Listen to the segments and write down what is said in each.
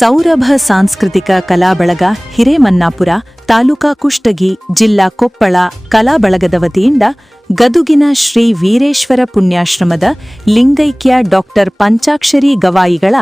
ಸೌರಭ ಸಾಂಸ್ಕೃತಿಕ ಕಲಾಬಳಗ ಹಿರೇಮನ್ನಾಪುರ, ತಾಲೂಕಾ ಕುಷ್ಟಗಿ, ಜಿಲ್ಲಾ ಕೊಪ್ಪಳ ಕಲಾಬಳಗದ ವತಿಯಿಂದ ಗದುಗಿನ ಶ್ರೀ ವೀರೇಶ್ವರ ಪುಣ್ಯಾಶ್ರಮದ ಲಿಂಗೈಕ್ಯ ಡಾಕ್ಟರ್ ಪಂಚಾಕ್ಷರಿ ಗವಾಯಿಗಳ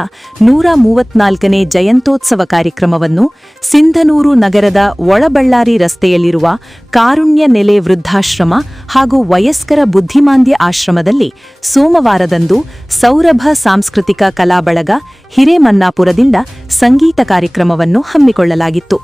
ನೂರ ಮೂವತ್ನಾಲ್ಕನೇ ಜಯಂತೋತ್ಸವ ಕಾರ್ಯಕ್ರಮವನ್ನು ಸಿಂಧನೂರು ನಗರದ ಒಳಬಳ್ಳಾರಿ ರಸ್ತೆಯಲ್ಲಿರುವ ಕಾರುಣ್ಯ ನೆಲೆ ವೃದ್ಧಾಶ್ರಮ ಹಾಗೂ ವಯಸ್ಕರ ಬುದ್ಧಿಮಾಂದ್ಯ ಆಶ್ರಮದಲ್ಲಿ ಸೋಮವಾರದಂದು ಸೌರಭ ಸಾಂಸ್ಕೃತಿಕ ಕಲಾಬಳಗ ಹಿರೇಮನ್ನಾಪುರದಿಂದ ಸಂಗೀತ ಕಾರ್ಯಕ್ರಮವನ್ನು ಹಮ್ಮಿಕೊಳ್ಳಲಾಗಿತ್ತು.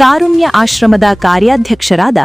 ಕಾರುಣ್ಯ ಆಶ್ರಮದ ಕಾರ್ಯಾಧ್ಯಕ್ಷರಾದ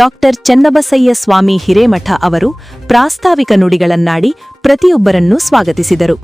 ಡಾಕ್ಟರ್ ಚೆನ್ನಬಸಯ್ಯ ಸ್ವಾಮಿ ಹಿರೇಮಠ ಅವರು ಪ್ರಾಸ್ತಾವಿಕ ನುಡಿಗಳನ್ನಾಡಿ ಪ್ರತಿಯೊಬ್ಬರನ್ನು ಸ್ವಾಗತಿಸಿದರು.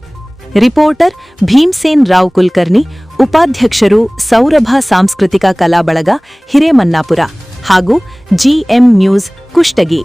ರಿಪೋರ್ಟರ್ ಭೀಮ್ಸೇನ್ ರಾವ್ ಕುಲ್ಕರ್ನಿ ಉಪಾಧ್ಯಕ್ಷರು ಸೌರಭ ಸಾಂಸ್ಕೃತಿಕ ಕಲಾ ಬಳಗ ಹಿರೇಮನ್ನಾಪುರ ಹಾಗೂ ಜಿಎಂ ನ್ಯೂಸ್ ಕುಷ್ಟಗಿ.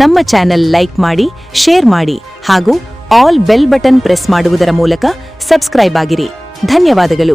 ನಮ್ಮ ಚಾನೆಲ್ ಲೈಕ್ ಮಾಡಿ, ಶೇರ್ ಮಾಡಿ ಹಾಗೂ ಆಲ್ ಬೆಲ್ ಬಟನ್ ಪ್ರೆಸ್ ಮಾಡುವುದರ ಮೂಲಕ ಸಬ್ಸ್ಕ್ರೈಬ್ ಆಗಿರಿ. ಧನ್ಯವಾದಗಳು.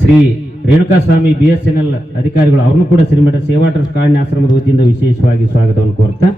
Shri Renukaswamy B S N L ಅಧಿಕಾರಿಗಳು ಅವ್ರನ್ನೂ ಕೂಡ ಶ್ರೀಮಠ ಸೇವಾ ಟ್ರಸ್ಟ್ ಕಾರಣ್ಯ ಆಶ್ರಮದ ವತಿಯಿಂದ ವಿಶೇಷವಾಗಿ ಸ್ವಾಗತವನ್ನು ಕೋರ್ತಾ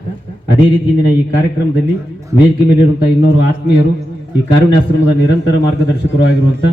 ಅದೇ ರೀತಿ ಇಂದಿನ ಈ ಕಾರ್ಯಕ್ರಮದಲ್ಲಿ ವೇದಿಕೆ ಮೇಲಿರುವಂತಹ ಇನ್ನೋರು ಆತ್ಮೀಯರು, ಈ ಕಾರುಣ್ಯಾಶ್ರಮದ ನಿರಂತರ ಮಾರ್ಗದರ್ಶಕರು ಆಗಿರುವಂಥ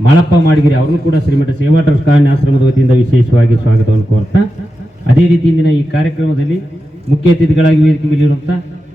ಮಾಳಪ್ಪ ಮಾಡಿಗಿರಿ ಅವ್ರನ್ನೂ ಕೂಡ ಶ್ರೀಮಠ ಸೇವಾ ಟ್ರಸ್ಟ್ ಕಾರಣ್ಯ ಆಶ್ರಮದ ವತಿಯಿಂದ ವಿಶೇಷವಾಗಿ ಸ್ವಾಗತವನ್ನು ಕೋರ್ತಾ ಅದೇ ರೀತಿ ಇಂದಿನ ಈ ಕಾರ್ಯಕ್ರಮದಲ್ಲಿ ಮುಖ್ಯ ಅತಿಥಿಗಳಾಗಿ ವೇದಿಕೆ ಮೇಲಿರುವಂಥ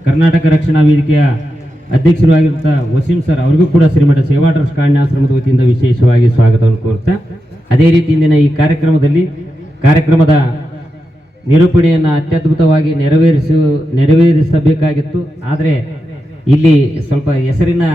ಕರ್ನಾಟಕ ರಕ್ಷಣಾ ವೇದಿಕೆಯ ಅಧ್ಯಕ್ಷರು ಆಗಿರುವಂಥ ವಸೀಂ ಸರ್, ಅವರಿಗೂ ಕೂಡ ಶ್ರೀಮಠ ಸೇವಾ ಟ್ರಸ್ಟ್ ಕಾಣ್ಯಾಶ್ರಮದ ವತಿಯಿಂದ ವಿಶೇಷವಾಗಿ ಸ್ವಾಗತವನ್ನು ಕೋರ್ತಾ ಅದೇ ರೀತಿ ಇಂದಿನ ಈ ಕಾರ್ಯಕ್ರಮದಲ್ಲಿ ಕಾರ್ಯಕ್ರಮದ ನಿರೂಪಣೆಯನ್ನು ಅತ್ಯದ್ಭುತವಾಗಿ ನೆರವೇರಿಸು, ನೆರವೇರಿಸಬೇಕಾಗಿತ್ತು. ಆದರೆ ಇಲ್ಲಿ ಸ್ವಲ್ಪ ಹೆಸರಿನ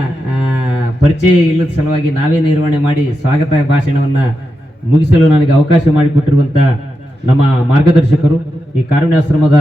ಪರಿಚಯ ಇಲ್ಲದ ಸಲುವಾಗಿ ನಾವೇ ನಿರ್ವಹಣೆ ಮಾಡಿ ಸ್ವಾಗತ ಭಾಷಣವನ್ನು ಮುಗಿಸಲು ನನಗೆ ಅವಕಾಶ ಮಾಡಿಕೊಟ್ಟಿರುವಂಥ ನಮ್ಮ ಮಾರ್ಗದರ್ಶಕರು, ಈ ಕಾರುಣ್ಯಾಶ್ರಮದ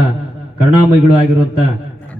ಕರುಣಾಮಯಿಗಳು ಆಗಿರುವಂಥ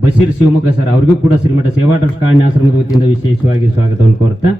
ಬಶೀರ್ ಶಿವಮೊಗ್ಗ ಸರ್, ಅವ್ರಿಗೂ ಕೂಡ ಶ್ರೀಮಠ ಸೇವಾ ಟ್ರಸ್ಟ್ ಕಾರುಣ್ಯಾಶ್ರಮದ ವತಿಯಿಂದ ವಿಶೇಷವಾಗಿ ಸ್ವಾಗತವನ್ನು ಕೋರುತ್ತಾ,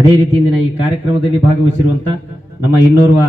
ಅದೇ ರೀತಿ ಇಂದಿನ ಈ ಕಾರ್ಯಕ್ರಮದಲ್ಲಿ ಭಾಗವಹಿಸಿರುವಂಥ ನಮ್ಮ ಇನ್ನೋರ್ವ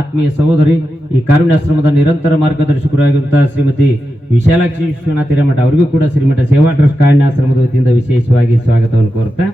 ಆತ್ಮೀಯ ಸಹೋದರಿ, ಈ ಕಾರುಣ್ಯಾಶ್ರಮದ ನಿರಂತರ ಮಾರ್ಗದರ್ಶಕರಾಗಿರುವಂತಹ ಶ್ರೀಮತಿ ವಿಶಾಲಾಕ್ಷಿ ವಿಶ್ವನಾಥ ಹಿರೇಮಠ, ಅವರಿಗೂ ಕೂಡ ಶ್ರೀಮಠ ಸೇವಾ ಟ್ರಸ್ಟ್ ಕಾರಣ್ಯಾಶ್ರಮದ ವತಿಯಿಂದ ವಿಶೇಷವಾಗಿ ಸ್ವಾಗತವನ್ನು ಕೋರುತ್ತಾ,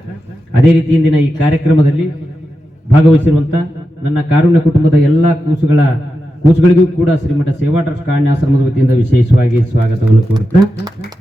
ಅದೇ ರೀತಿ ಇಂದಿನ ಈ ಕಾರ್ಯಕ್ರಮದಲ್ಲಿ ಭಾಗವಹಿಸಿರುವಂಥ ನನ್ನ ಕಾರುಣ್ಯ ಕುಟುಂಬದ ಎಲ್ಲ ಕೂಸುಗಳ ಕೂಸುಗಳಿಗೂ ಕೂಡ ಶ್ರೀಮಠ ಸೇವಾ ಟ್ರಸ್ಟ್ ಕಾರುಣ್ಯಾಶ್ರಮದ ವತಿಯಿಂದ ವಿಶೇಷವಾಗಿ ಸ್ವಾಗತವನ್ನು ಕೋರುತ್ತಾ,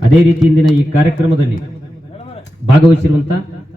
ಅದೇ ರೀತಿ ಇಂದಿನ ಈ ಕಾರ್ಯಕ್ರಮದಲ್ಲಿ ಭಾಗವಹಿಸಿರುವಂಥ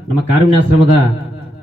ನಮ್ಮ ಕಾರುಣ್ಯಾಶ್ರಮದ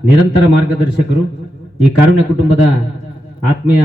ನಿರಂತರ ಮಾರ್ಗದರ್ಶಕರು, ಈ ಕಾರುಣ್ಯ ಕುಟುಂಬದ ಆತ್ಮೀಯ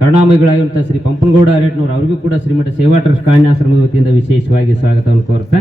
ಕರುಣಾಮಯಿಗಳಾಗಿರುವಂಥ ಶ್ರೀ ಪಂಪನಗೌಡ ಅರೇಟ್ನವರು ಅವರಿಗೂ ಕೂಡ ಶ್ರೀಮಠ ಸೇವಾ ಟ್ರಸ್ಟ್ ಕಾರುಣ್ಯಾಶ್ರಮದ ವತಿಯಿಂದ ವಿಶೇಷವಾಗಿ ಸ್ವಾಗತವನ್ನು ಕೋರುತ್ತಾ,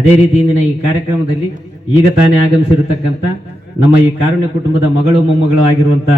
ಅದೇ ರೀತಿ ಇಂದಿನ ಈ ಕಾರ್ಯಕ್ರಮದಲ್ಲಿ ಈಗ ತಾನೇ ಆಗಮಿಸಿರತಕ್ಕಂಥ ನಮ್ಮ ಈ ಕಾರುಣ್ಯ ಕುಟುಂಬದ ಮಗಳು, ಮೊಮ್ಮಗಳು ಆಗಿರುವಂಥ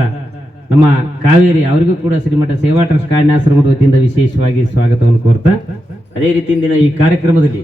ನಮ್ಮ ಕಾವೇರಿ ಅವರಿಗೂ ಕೂಡ ಶ್ರೀಮಠ ಸೇವಾ ಟ್ರಸ್ಟ್ ಕಾರುಣ್ಯಾಶ್ರಮದ ವತಿಯಿಂದ ವಿಶೇಷವಾಗಿ ಸ್ವಾಗತವನ್ನು ಕೋರ್ತಾ, ಅದೇ ರೀತಿ ಇಂದಿನ ಈ ಕಾರ್ಯಕ್ರಮದಲ್ಲಿ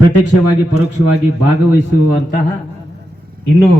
ಪ್ರತ್ಯಕ್ಷವಾಗಿ, ಪರೋಕ್ಷವಾಗಿ ಭಾಗವಹಿಸುವಂತಹ ಇನ್ನು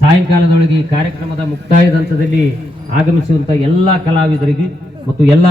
ಸಾಯಂಕಾಲದೊಳಗೆ ಕಾರ್ಯಕ್ರಮದ ಮುಕ್ತಾಯದ ಹಂತದಲ್ಲಿ ಆಗಮಿಸುವಂಥ ಎಲ್ಲ ಕಲಾವಿದರಿಗೆ ಮತ್ತು ಎಲ್ಲ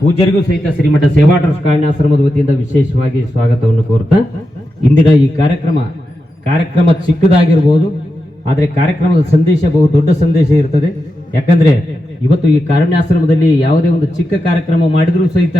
ಪೂಜರಿಗೂ ಸಹಿತ ಶ್ರೀಮಠ ಸೇವಾ ಟ್ರಸ್ಟ್ ಕಾರುಣ್ಯಾಶ್ರಮದ ವತಿಯಿಂದ ವಿಶೇಷವಾಗಿ ಸ್ವಾಗತವನ್ನು ಕೋರ್ತಾ, ಇಂದಿನ ಈ ಕಾರ್ಯಕ್ರಮ ಕಾರ್ಯಕ್ರಮ ಚಿಕ್ಕದಾಗಿರ್ಬೋದು ಆದರೆ ಕಾರ್ಯಕ್ರಮದ ಸಂದೇಶ ಬಹು ದೊಡ್ಡ ಸಂದೇಶ ಇರ್ತದೆ. ಯಾಕಂದ್ರೆ ಇವತ್ತು ಈ ಕಾರಣ್ಯಾಶ್ರಮದಲ್ಲಿ ಯಾವುದೇ ಒಂದು ಚಿಕ್ಕ ಕಾರ್ಯಕ್ರಮ ಮಾಡಿದ್ರೂ ಸಹಿತ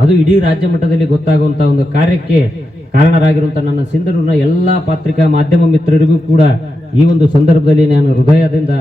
ಅದು ಇಡೀ ರಾಜ್ಯ ಮಟ್ಟದಲ್ಲಿ ಗೊತ್ತಾಗುವಂತ ಒಂದು ಕಾರ್ಯಕ್ಕೆ ಕಾರಣರಾಗಿರುವಂತ ನನ್ನ ಸಿಂಧನೂರಿನ ಎಲ್ಲಾ ಪತ್ರಿಕಾ ಮಾಧ್ಯಮ ಮಿತ್ರರಿಗೂ ಕೂಡ ಈ ಒಂದು ಸಂದರ್ಭದಲ್ಲಿ ನಾನು ಹೃದಯದಿಂದ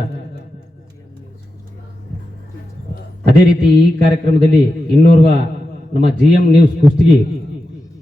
ಅದೇ ರೀತಿ ಈ ಕಾರ್ಯಕ್ರಮದಲ್ಲಿ ಇನ್ನೋರ್ವ ನಮ್ಮ ಜಿ ಎಂ ನ್ಯೂಸ್ ಕುಸ್ತಿಗೆ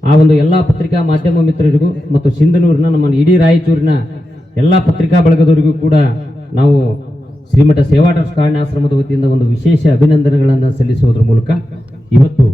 ಆ ಒಂದು ಎಲ್ಲಾ ಪತ್ರಿಕಾ ಮಾಧ್ಯಮ ಮಿತ್ರರಿಗೂ ಮತ್ತು ಸಿಂಧನೂರಿನ ನಮ್ಮ ಇಡೀ ರಾಯಚೂರಿನ ಎಲ್ಲಾ ಪತ್ರಿಕಾ ಬಳಗದವರಿಗೂ ಕೂಡ ನಾವು ಶ್ರೀಮಠ ಸೇವಾ ಟ್ರಸ್ಟ್ ಕಾರಣಾಶ್ರಮದ ವತಿಯಿಂದ ಒಂದು ವಿಶೇಷ ಅಭಿನಂದನೆಗಳನ್ನು ಸಲ್ಲಿಸುವುದರ ಮೂಲಕ ಇವತ್ತು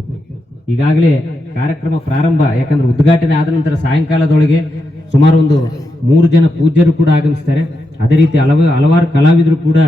ಈಗಾಗಲೇ ಕಾರ್ಯಕ್ರಮ ಪ್ರಾರಂಭ, ಯಾಕಂದ್ರೆ ಉದ್ಘಾಟನೆ ಆದ ನಂತರ ಸಾಯಂಕಾಲದೊಳಗೆ ಸುಮಾರು ಒಂದು ಮೂರು ಜನ ಪೂಜ್ಯರು ಕೂಡ ಆಗಮಿಸ್ತಾರೆ. ಅದೇ ರೀತಿ ಹಲವು, ಹಲವಾರು ಕಲಾವಿದರು ಕೂಡ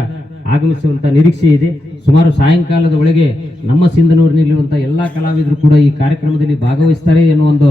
ಆಗಮಿಸುವಂತ ನಿರೀಕ್ಷೆ ಇದೆ. ಸುಮಾರು ಸಾಯಂಕಾಲದ ಒಳಗೆ ನಮ್ಮ ಸಿಂಧನೂರಿನಲ್ಲಿರುವಂಥ ಎಲ್ಲ ಕಲಾವಿದರು ಕೂಡ ಈ ಕಾರ್ಯಕ್ರಮದಲ್ಲಿ ಭಾಗವಹಿಸ್ತಾರೆ ಎನ್ನುವ ಒಂದು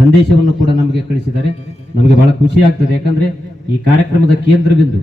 ಸಂದೇಶವನ್ನು ಕೂಡ ನಮಗೆ ಕಳಿಸಿದ್ದಾರೆ. ನಮಗೆ ಬಹಳ ಖುಷಿ ಆಗ್ತದೆ. ಯಾಕಂದ್ರೆ ಈ ಕಾರ್ಯಕ್ರಮದ ಕೇಂದ್ರ ಬಿಂದು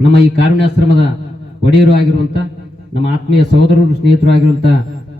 ನಮ್ಮ ಈ ಕಾರುಣ್ಯಾಶ್ರಮದ ಒಡೆಯರು ಆಗಿರುವಂಥ ನಮ್ಮ ಆತ್ಮೀಯ ಸಹೋದರರು, ಸ್ನೇಹಿತರು ಆಗಿರುವಂಥ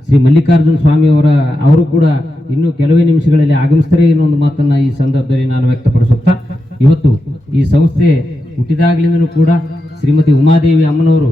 ಶ್ರೀ ಮಲ್ಲಿಕಾರ್ಜುನ ಸ್ವಾಮಿಯವರ ಅವರು ಕೂಡ ಇನ್ನು ಕೆಲವೇ ನಿಮಿಷಗಳಲ್ಲಿ ಆಗಮಿಸ್ತಾರೆ ಎನ್ನುವ ಒಂದು ಮಾತನ್ನು ಈ ಸಂದರ್ಭದಲ್ಲಿ ನಾನು ವ್ಯಕ್ತಪಡಿಸುತ್ತಾ, ಇವತ್ತು ಈ ಸಂಸ್ಥೆ ಹುಟ್ಟಿದಾಗ್ಲಿಂದನೂ ಕೂಡ ಶ್ರೀಮತಿ ಉಮಾದೇವಿ ಅಮ್ಮನವರು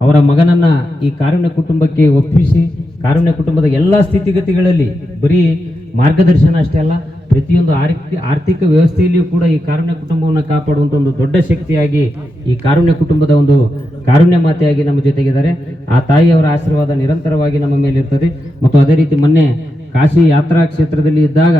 ಅವರ ಮಗನನ್ನು ಈ ಕಾರುಣ್ಯ ಕುಟುಂಬಕ್ಕೆ ಒಪ್ಪಿಸಿ, ಕಾರುಣ್ಯ ಕುಟುಂಬದ ಎಲ್ಲ ಸ್ಥಿತಿಗತಿಗಳಲ್ಲಿ ಬರೀ ಮಾರ್ಗದರ್ಶನ ಅಷ್ಟೇ ಅಲ್ಲ ಪ್ರತಿಯೊಂದು ಆರ್ಥಿಕ ಆರ್ಥಿಕ ವ್ಯವಸ್ಥೆಯಲ್ಲಿಯೂ ಕೂಡ ಈ ಕಾರುಣ್ಯ ಕುಟುಂಬವನ್ನು ಕಾಪಾಡುವಂಥ ಒಂದು ದೊಡ್ಡ ಶಕ್ತಿಯಾಗಿ ಈ ಕಾರುಣ್ಯ ಕುಟುಂಬದ ಒಂದು ಕಾರುಣ್ಯ ಮಾತೆಯಾಗಿ ನಮ್ಮ ಜೊತೆಗಿದ್ದಾರೆ. ಆ ತಾಯಿಯವರ ಆಶೀರ್ವಾದ ನಿರಂತರವಾಗಿ ನಮ್ಮ ಮೇಲೆ ಇರ್ತದೆ. ಮತ್ತು ಅದೇ ರೀತಿ ಮೊನ್ನೆ ಕಾಶಿ ಯಾತ್ರಾ ಕ್ಷೇತ್ರದಲ್ಲಿ ಇದ್ದಾಗ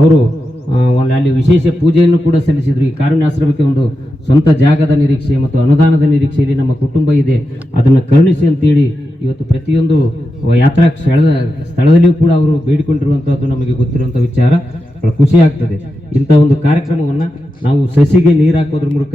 ಅವರು ಒಂದು ಅಲ್ಲಿ ವಿಶೇಷ ಪೂಜೆಯನ್ನು ಕೂಡ ಸಲ್ಲಿಸಿದರು. ಈ ಕಾರುಣ್ಯ ಆಶ್ರಮಕ್ಕೆ ಒಂದು ಸ್ವಂತ ಜಾಗದ ನಿರೀಕ್ಷೆ ಮತ್ತು ಅನುದಾನದ ನಿರೀಕ್ಷೆಯಲ್ಲಿ ನಮ್ಮ ಕುಟುಂಬ ಇದೆ. ಅದನ್ನು ಕರುಣಿಸಿ ಅಂತೇಳಿ ಇವತ್ತು ಪ್ರತಿಯೊಂದು ಯಾತ್ರಾ ಸ್ಥಳದ ಸ್ಥಳದಲ್ಲಿಯೂ ಕೂಡ ಅವರು ಬೇಡಿಕೊಂಡಿರುವಂಥದ್ದು ನಮಗೆ ಗೊತ್ತಿರುವಂಥ ವಿಚಾರ. ಬಹಳ ಖುಷಿ ಆಗ್ತದೆ. ಇಂಥ ಒಂದು ಕಾರ್ಯಕ್ರಮವನ್ನು ನಾವು ಸಸಿಗೆ ನೀರು ಹಾಕೋದ್ರ ಮೂಲಕ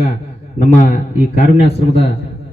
ನಮ್ಮ ಈ ಕಾರುಣ್ಯಾಶ್ರಮದ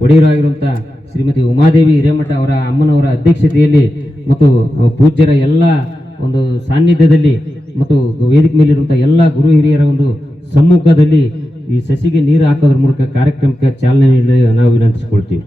ಒಡೆಯರಾಗಿರುವಂಥ ಶ್ರೀಮತಿ ಉಮಾದೇವಿ ಹಿರೇಮಠ ಅವರ ಅಮ್ಮನವರ ಅಧ್ಯಕ್ಷತೆಯಲ್ಲಿ ಮತ್ತು ಪೂಜ್ಯರ ಎಲ್ಲ ಒಂದು ಸಾನ್ನಿಧ್ಯದಲ್ಲಿ ಮತ್ತು ವೇದಿಕೆ ಮೇಲಿರುವಂಥ ಎಲ್ಲ ಗುರು ಹಿರಿಯರ ಒಂದು ಸಮ್ಮುಖದಲ್ಲಿ ಈ ಸಸಿಗೆ ನೀರು ಹಾಕೋದ್ರ ಮೂಲಕ ಕಾರ್ಯಕ್ರಮಕ್ಕೆ ಚಾಲನೆ ನೀಡಲು ನಾವು ವಿನಂತಿಸಿಕೊಳ್ತೀವಿ.